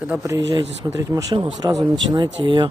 Когда приезжаете смотреть машину, сразу начинайте ее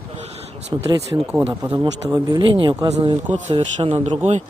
смотреть с ВИН-кода, потому что в объявлении указан ВИН-код совершенно другой,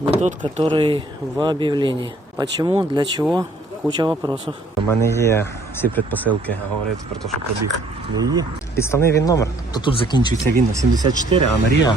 не тот, который в объявлении. Почему, для чего, куча вопросов. У мене є всі предпосилки говорити про те, що пробіг не її. Підставний він номер. Тобто тут закінчується він на 74, а на Ріо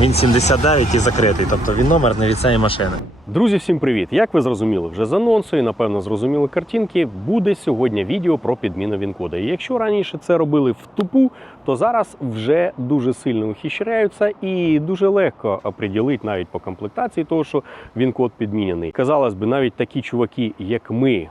він 79 і закритий. Тобто він номер не від цієї машини. Друзі, всім привіт! Як ви зрозуміли вже з анонсу і напевно зрозуміли картинки, буде сьогодні відео про підміну він-кода. І якщо раніше це робили в тупу, то зараз вже дуже сильно ухищряються і дуже легко оприділити навіть по комплектації того, що він-код підмінений. Казалось би, навіть такі чуваки, як ми.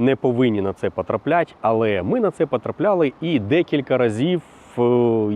Не повинні на це потрапляти, але ми на це потрапляли і декілька разів. е,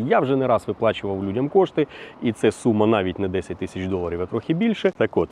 Я вже не раз виплачував людям кошти, і це сума навіть не 10 тисяч доларів, а трохи більше. Так от,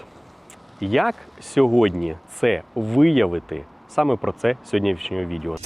як сьогодні це виявити? Саме про це сьогоднішнього відео.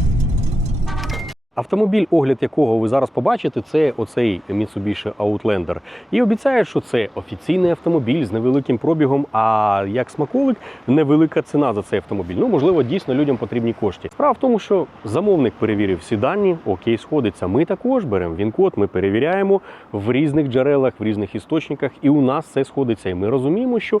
Автомобіль, огляд якого ви зараз побачите, це оцей Mitsubishi Outlander. І обіцяє, що це офіційний автомобіль з невеликим пробігом. А як смаколик, невелика ціна за цей автомобіль. Ну можливо, дійсно людям потрібні кошти. Справа в тому, що замовник перевірив всі дані, окей, сходиться. Ми також беремо він-код, ми перевіряємо в різних джерелах, в різних істочниках, і у нас це сходиться. І ми розуміємо, що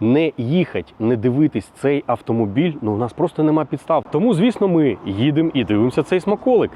не їхати, не дивитись цей автомобіль, ну у нас просто нема підстав. Тому, звісно, ми їдемо і дивимося цей смаколик.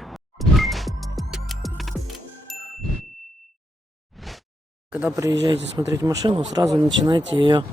Когда приезжаете смотреть машину, сразу начинайте ее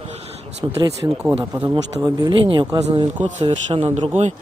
смотреть с ВИН-кода, потому что в объявлении указан ВИН-код совершенно другой,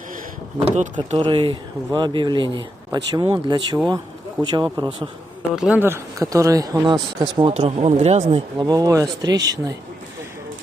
не тот, который в объявлении. Почему, для чего, куча вопросов. Outlander, который у нас к осмотру, он грязный, лобовое с трещиной.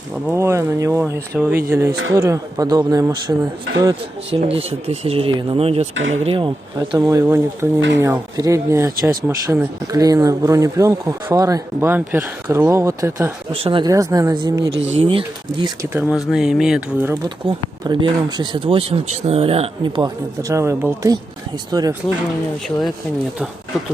Лобовое на него, если вы видели историю, подобные машины стоят 70 тысяч гривен. Оно идет с подогревом, поэтому его никто не менял. Передняя часть машины наклеена в бронепленку, фары, бампер, крыло вот это. Машина грязная на зимней резине. Диски тормозные имеют выработку. Пробегом 68, честно говоря, не пахнет. Ржавые болты. Истории обслуживания у человека нету. Тут у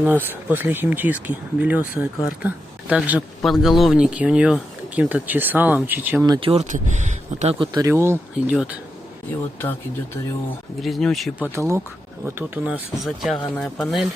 нас после химчистки белесая карта. Также подголовники у нее каким-то чесалом, чем натерты. Вот так вот ореол идет. И вот так идет ореол. Грязнючий потолок. Вот тут у нас затяганная панель.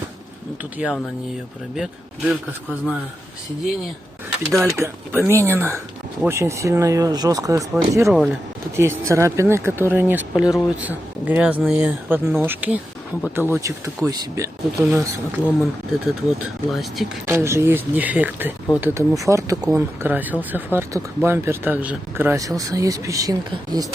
Ну, тут явно не ее пробег. Дырка сквозная в сиденье. Педалька поменена. Очень сильно ее жестко эксплуатировали. Тут есть царапины, которые не сполируются. Грязные подножки. Ну, Потолочек такой себе. Тут у нас отломан этот вот пластик. Также есть дефекты по вот этому фартуку. Он красился фартук. Бампер также красился. Есть песчинка. Есть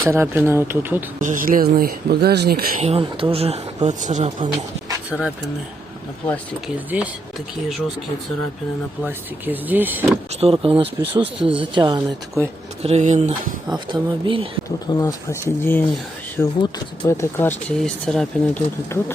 царапина вот тут вот. Железный багажник. И он тоже поцарапанный. Царапины на пластике здесь. Такие жесткие царапины на пластике здесь. Шторка у нас присутствует, затянутый такой откровенно автомобиль. Тут у нас по сиденью все вот. По этой карте есть царапины тут и тут.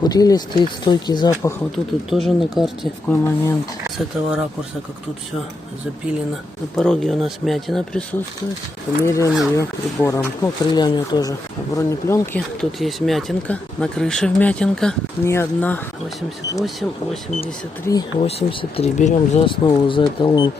Курили, стоит стойкий запах. Вот тут, вот тоже на карте. Такой момент. С этого ракурса, как тут все запилено. На пороге у нас мятина присутствует. Померяем ее прибором. Ну, крылья у нее тоже в бронепленке. Тут есть мятинка. На крыше вмятинка. Не одна. 88, 83, 83. Берем за основу, за эталон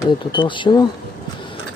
эту толщину.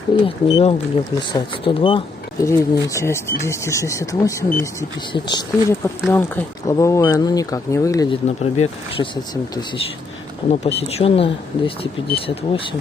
И от нее будем плясать. 102. Передняя часть 268, 254 под пленкой. Лобовое, ну никак не выглядит на пробег 67 тысяч. Оно посеченное 258,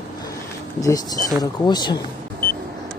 248,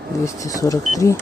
243.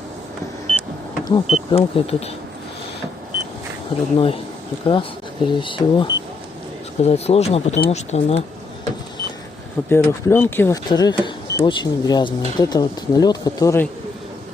Ну, под пленкой тут родной прекрас. Скорее всего, сказать сложно, потому что она, во-первых, в пленке, во-вторых, очень грязная. Вот это вот налет, который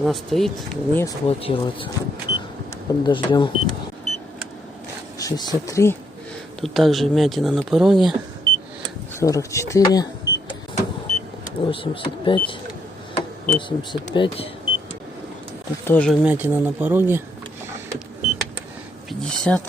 она стоит, не эксплуатируется под дождем. 63. Тут также вмятина на пороге. 44. 85. 85. Тут тоже вмятина на пороге. 50.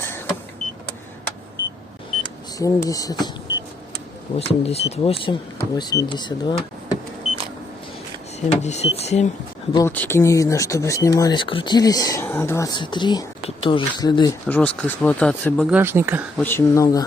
70. 88. 82. 77. Болтики не видно, чтобы снимались, крутились. 23. Тут тоже следы жесткой эксплуатации багажника. Очень много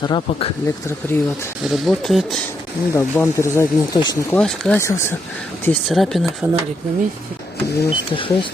царапок. Электропривод работает. Ну да, бампер задний точно класс красился. Есть царапины, фонарик на месте. 96.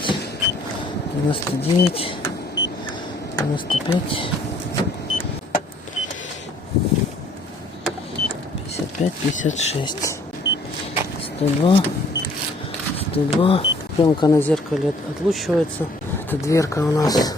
99. 95. 55, 56. 102. 102. Пленка на зеркале от- отлучивается. Эта дверка у нас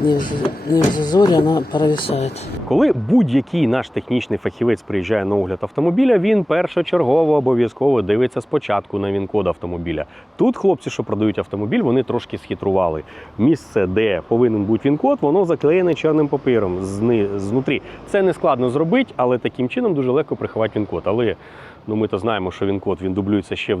не в, за- не в зазоре, она провисает. Коли будь-який наш технічний фахівець приїжджає на огляд автомобіля, він першочергово обов'язково дивиться спочатку на він-код автомобіля. Тут хлопці, що продають автомобіль, вони трошки схитрували. Місце, де повинен бути він-код, воно заклеєне чорним папіром зни, знутрі. Це не складно зробити, але таким чином дуже легко приховати він-код. Але ну ми то знаємо, що він-код він дублюється ще в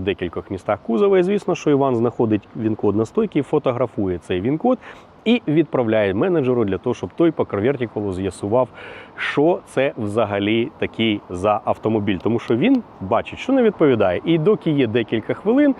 декількох містах кузова. І звісно, що Іван знаходить він-код на стойці, фотографує цей він-код і відправляє менеджеру для того, щоб той по CarVertical з'ясував, що це взагалі такий за автомобіль. Тому що він бачить, що не відповідає. І доки є декілька хвилин.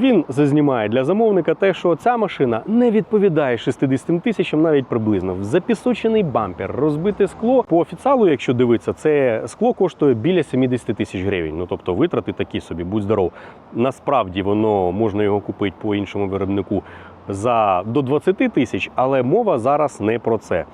Він зазнімає для замовника те, що ця машина не відповідає 60 тисячам навіть приблизно. Запісочений бампер, розбите скло. По офіціалу, якщо дивитися, це скло коштує біля 70 тисяч гривень. Ну тобто витрати такі собі, будь здоров. Насправді воно можна його купити по іншому виробнику за до 20 тисяч, але мова зараз не про це.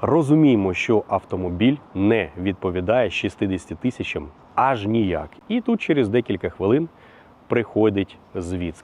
Розуміємо, що автомобіль не відповідає 60 тисячам аж ніяк. І тут через декілька хвилин приходить звіт з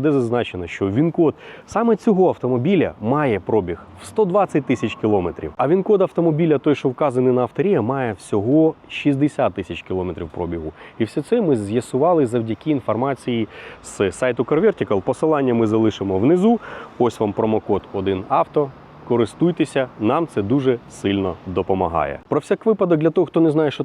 де зазначено, що він-код саме цього автомобіля має пробіг в 120 тисяч кілометрів. А він-код автомобіля, той, що вказаний на авторія, має всього 60 тисяч кілометрів пробігу. І все це ми з'ясували завдяки інформації з сайту CarVertical. Посилання ми залишимо внизу. Ось вам промокод 1авто. Користуйтеся, нам це дуже сильно допомагає. Про всяк випадок, для того, хто не знає, що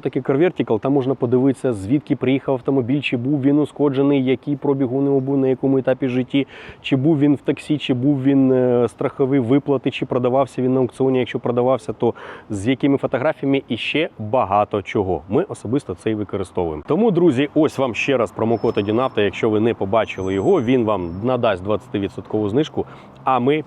таке CarVertical, там можна подивитися, звідки приїхав автомобіль, чи був він ушкоджений, який пробіг у був на якому етапі житті, чи був він в таксі, чи був він е, страховий виплати, чи продавався він на аукціоні. Якщо продавався, то з якими фотографіями і ще багато чого. Ми особисто це і використовуємо. Тому, друзі, ось вам ще раз промокод 1авто. Якщо ви не побачили його, він вам надасть 20% знижку. А ми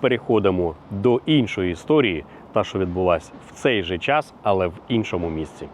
переходимо до іншої історії, та що відбулася в цей же час, але в іншому місці.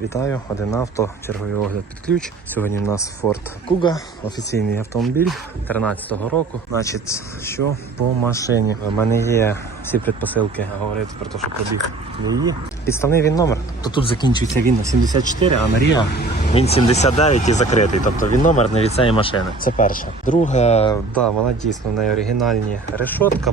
Вітаю, один авто, черговий огляд під ключ. Сьогодні у нас Ford Kuga, офіційний автомобіль 13-го року. Значить, що по машині? У мене є всі предпосилки говорити про те, що пробіг її. Підставний він номер. То тут закінчується він на 74, а на Ріа він 79 і закритий. Тобто він номер не від цієї машини. Це перше. Друге, да, вона дійсно в неї оригінальні решотка,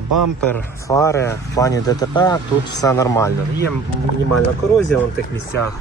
бампер, фари. В плані ДТП тут все нормально. Є мінімальна корозія в тих місцях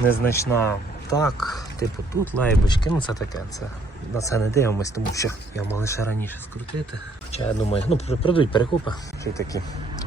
незначна. Так, типу тут лайбочки, ну це таке. Це на це не дивимось, тому що я мав лише раніше скрутити. Хоча я думаю, ну пр- продають перекупи. Чи такі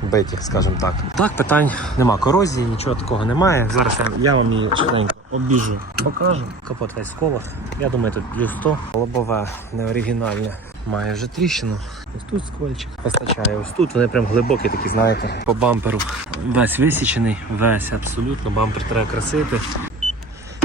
биті, скажімо так. Так, питань нема корозії, нічого такого немає. Зараз я, я вам її швиденько обіжу, покажу. Капот весь колах. Я думаю, тут плюс 100. Лобове неоригінальне. Має вже тріщину. Ось тут скольчик постачає. Ось тут вони прям глибокі такі, знаєте, по бамперу. Весь висічений, весь абсолютно. Бампер треба красити.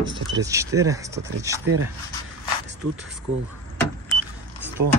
134, 134. Ось тут скол. 100.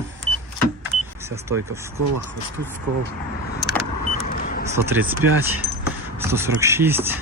Вся стойка в сколах. Ось тут скол. 135, 146,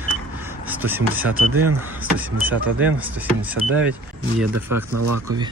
171, 171, 179. Є дефект на лакові.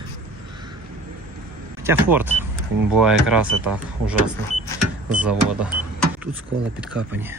Хоча Форд. Він буває якраз і так ужасно з завода. Тут скола підкапані.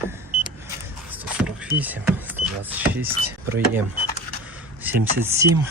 148, 126, проєм 77.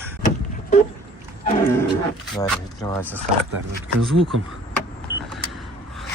Двері відкриваються з таким звуком.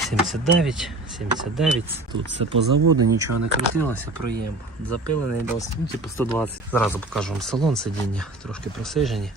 79, 79. Тут все по заводу, нічого не крутилося, проєм. Запилений досить, ну, типу 120. Зразу покажу вам салон сидіння, трошки просижені.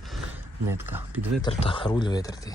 Нитка підвитерта, руль витертий.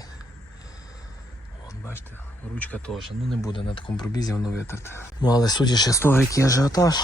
От бачите, ручка теж. Ну не буде на такому пробізі воно витерте. Ну але судячи з того, який ажіотаж,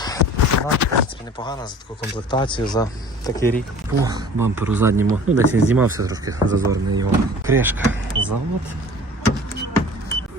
принципі, непогана за таку комплектацію за такий рік. По бамперу задньому. Ну десь він знімався трошки зазорний його. Кришка. Завод.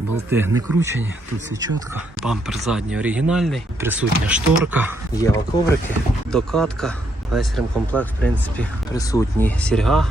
Болти не кручені, тут все чітко. Бампер задній оригінальний, присутня шторка, є коврики, докатка. Весь ремкомплект, в принципі, присутній. Сірга,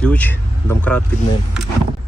ключ, домкрат під ним.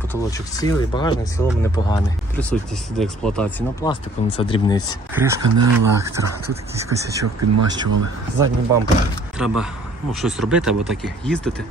Потолочок цілий, багажник в цілому непоганий. Присутність до експлуатації на пластику, ну це дрібниці. Кришка не електро. Тут якийсь косячок підмащували. Задній бампер. Треба ну, щось робити або так і їздити.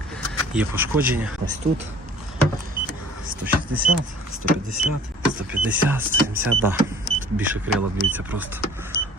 Є пошкодження. Ось тут. 160, 150, 150, 170, да. Тут більше крила б'ється просто.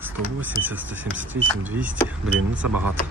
180, 178, 200. Блін, ну це багато.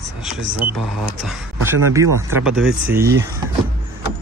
Це щось забагато. Машина біла, треба дивитися її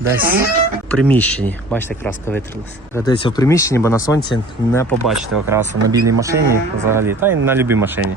десь приміщенні. Бачите, краска витрилася. Треба дивитися в приміщенні, бо на сонці не побачите окрасу на білій машині взагалі, та й на любій машині.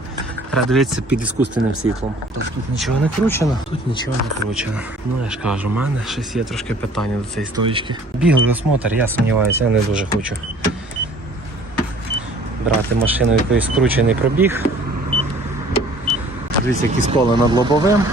Дивитися під іскусственним світлом. Тобто тут нічого не кручено, тут нічого не кручено. Ну я ж кажу, у мене щось є трошки питання до цієї стоїчки. Бігли осмотр, я сумніваюся, я не дуже хочу брати машину, у якої скручений пробіг. Дивіться, які сколи над лобовим.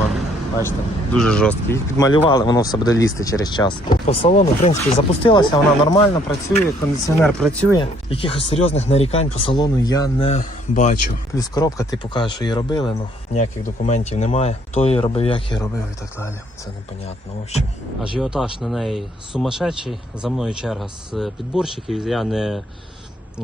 О, бачите, дуже жорсткі. Їх підмалювали, воно все буде лізти через час. По салону, в принципі, запустилася, вона нормально працює, кондиціонер працює. Якихось серйозних нарікань по салону я не бачу. Плюс коробка, типу каже, що її робили, ну ніяких документів немає. Хто її робив, як її робив і так далі. Це непонятно. В общем. Ажіотаж на неї сумасшедший. За мною черга з підборщиків. Я не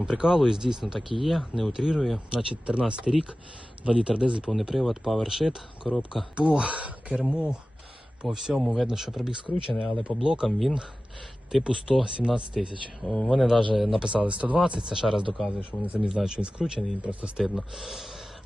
прикалуюсь, дійсно так і є, не утрірую. Значить, 13 рік, 2 літр дизель, повний привод, PowerShit, коробка. По керму, по всьому видно, що пробіг скручений, але по блокам він типу 117 тисяч. Вони навіть написали 120, це ще раз доказує, що вони самі знають, що він скручений, їм просто стидно.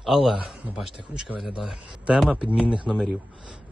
Але, ну бачите, як ручка виглядає. Тема підмінних номерів.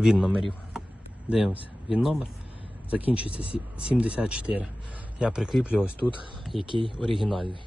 Він номерів. Дивимося, він номер. Закінчується 74. Я прикріплю ось тут, який оригінальний.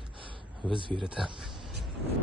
Ви звірите.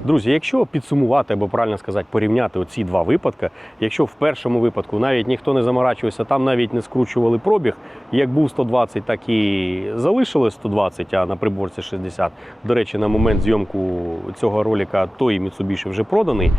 Друзі, якщо підсумувати або правильно сказати, порівняти оці два випадки, якщо в першому випадку навіть ніхто не заморачувався, там навіть не скручували пробіг, як був 120, так і залишилось 120, а на приборці 60. До речі, на момент зйомку цього ролика той Mitsubishi вже проданий.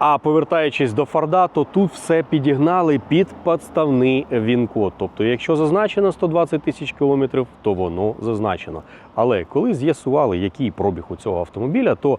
А повертаючись до Форда, то тут все підігнали під подставний він-код. Тобто, якщо зазначено 120 тисяч кілометрів, то воно зазначено. Але коли з'ясували, який пробіг у цього автомобіля, то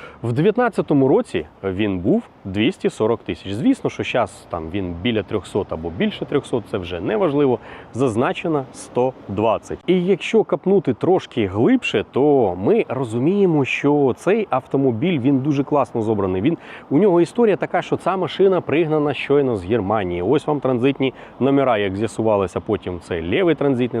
в 2019 році він був 240 тисяч. Звісно, що зараз там він біля 300 або більше 300, це вже не важливо. Зазначено 120. І якщо капнути трошки глибше, то ми розуміємо, що цей автомобіль він дуже класно зобраний. Він у нього історія така, що ця машина пригнана щойно з Германії. Ось вам транзитні номера, як з'ясувалося потім. Це лівий транзитні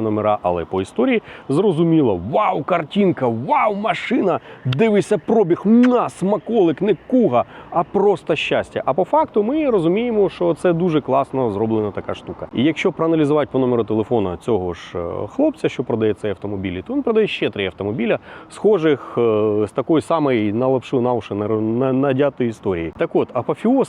номера, але по історії зрозуміло: вау, картинка, вау, машина! Дивися, пробіг на смаколик, не куга, а просто щастя. А по факту ми розуміємо, що це дуже класно зроблена така штука. І якщо проаналізувати по номеру телефона цього ж е, хлопця, що продає цей автомобіль, то він продає ще три автомобіля, схожих е, з такої самої на лапшу на уші на- на- надятої історії. Так от, апофіоз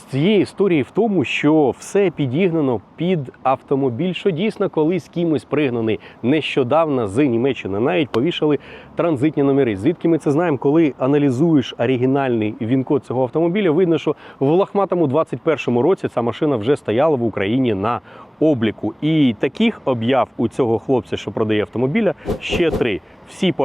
цієї історії в тому, що все підігнано під автомобіль, що дійсно колись кимось пригнаний нещодавно з Німеччини. Навіть повішали транзитні номери. Звідки ми це знаємо, коли аналізуєш оригінальний він-код цього автомобіля, видно, що в лохматому 21-му році ця машина вже стояла в Україні на обліку. І таких об'яв у цього хлопця, що продає автомобіля, ще три. Всі по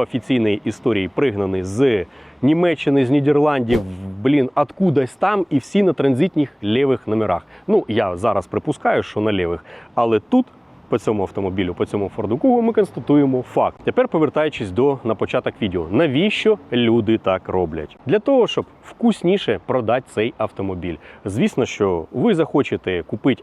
офіційній історії пригнані з Німеччини, з Нідерландів, блін, откудась там, і всі на транзитних лівих номерах. Ну, я зараз припускаю, що на лівих, але тут. По цьому автомобілю, по цьому Форду Кугу ми констатуємо факт. Тепер повертаючись до на початок відео, навіщо люди так роблять? Для того, щоб вкусніше продати цей автомобіль. Звісно, що ви захочете купити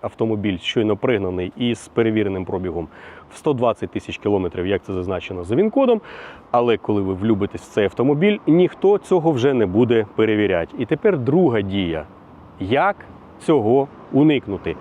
автомобіль, щойно пригнаний і з перевіреним пробігом в 120 тисяч кілометрів, як це зазначено за він-кодом. Але коли ви влюбитесь в цей автомобіль, ніхто цього вже не буде перевіряти. І тепер друга дія: як цього уникнути?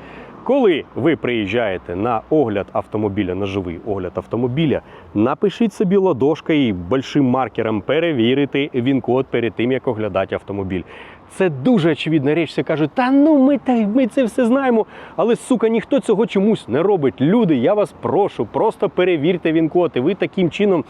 Коли ви приїжджаєте на огляд автомобіля, на живий огляд автомобіля, напишіть собі ладошкою і большим маркером перевірити він-код перед тим, як оглядати автомобіль. Це дуже очевидна річ. Всі кажуть, та ну ми, та, ми це все знаємо. Але сука, ніхто цього чомусь не робить. Люди, я вас прошу, просто перевірте він-код, і ви таким чином,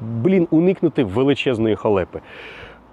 блін, уникнете величезної халепи.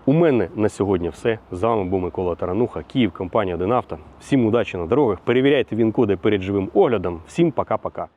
У мене на сьогодні все. З вами був Микола Тарануха, Київ, компанія Денавто. Всім удачі на дорогах. Перевіряйте він-коди перед живим оглядом. Всім пока-пока.